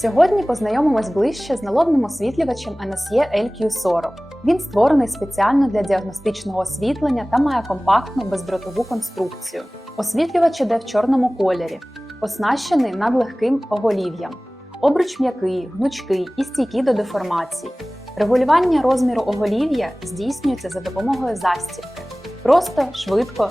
Сьогодні познайомимось ближче з налобним освітлювачем NSE LQ40. Він створений спеціально для діагностичного освітлення та має компактну бездротову конструкцію. Освітлювач іде в чорному кольорі, оснащений надлегким оголів'ям. Обруч м'який, гнучкий і стійкий до деформацій. Регулювання розміру оголів'я здійснюється за допомогою застібки. Просто, швидко,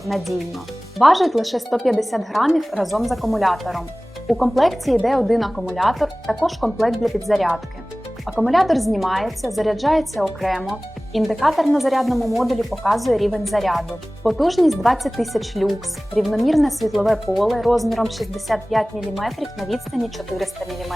надійно. Важить лише 150 грамів разом з акумулятором. У комплекті йде один акумулятор, також комплект для підзарядки. Акумулятор знімається, заряджається окремо. Індикатор на зарядному модулі показує рівень заряду. Потужність 20 тисяч люкс, рівномірне світлове поле розміром 65 мм на відстані 400 мм.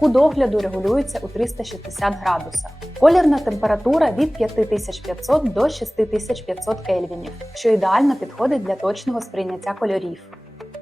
Кут огляду регулюється у 360 градусах. Колірна температура від 5500 до 6500 кельвінів, що ідеально підходить для точного сприйняття кольорів.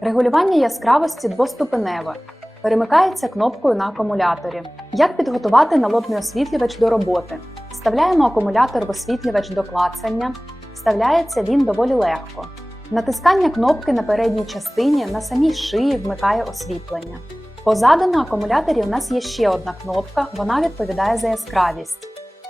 Регулювання яскравості двоступеневе. Перемикається кнопкою на акумуляторі. Як підготувати налобний освітлювач до роботи? Вставляємо акумулятор в освітлювач до клацання. Вставляється він доволі легко. Натискання кнопки на передній частині на самій шиї вмикає освітлення. Позаду на акумуляторі у нас є ще одна кнопка, вона відповідає за яскравість.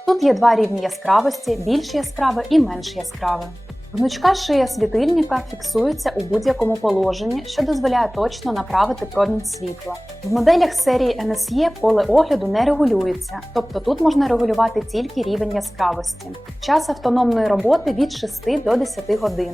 Тут є два рівні яскравості: більш яскраве і менш яскраве. Гнучка шия світильника фіксується у будь-якому положенні, що дозволяє точно направити промінь світла. В моделях серії NSE поле огляду не регулюється, тобто тут можна регулювати тільки рівень яскравості. Час автономної роботи від 6 до 10 годин.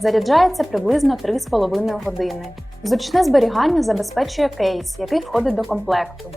Заряджається приблизно 3,5 години. Зручне зберігання забезпечує кейс, який входить до комплекту.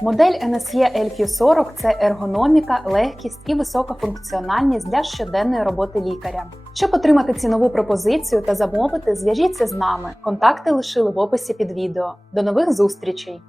Модель NSE LQ40 це ергономіка, легкість і висока функціональність для щоденної роботи лікаря. Щоб отримати цінову пропозицію та замовити, зв'яжіться з нами. Контакти лишили в описі під відео. До нових зустрічей!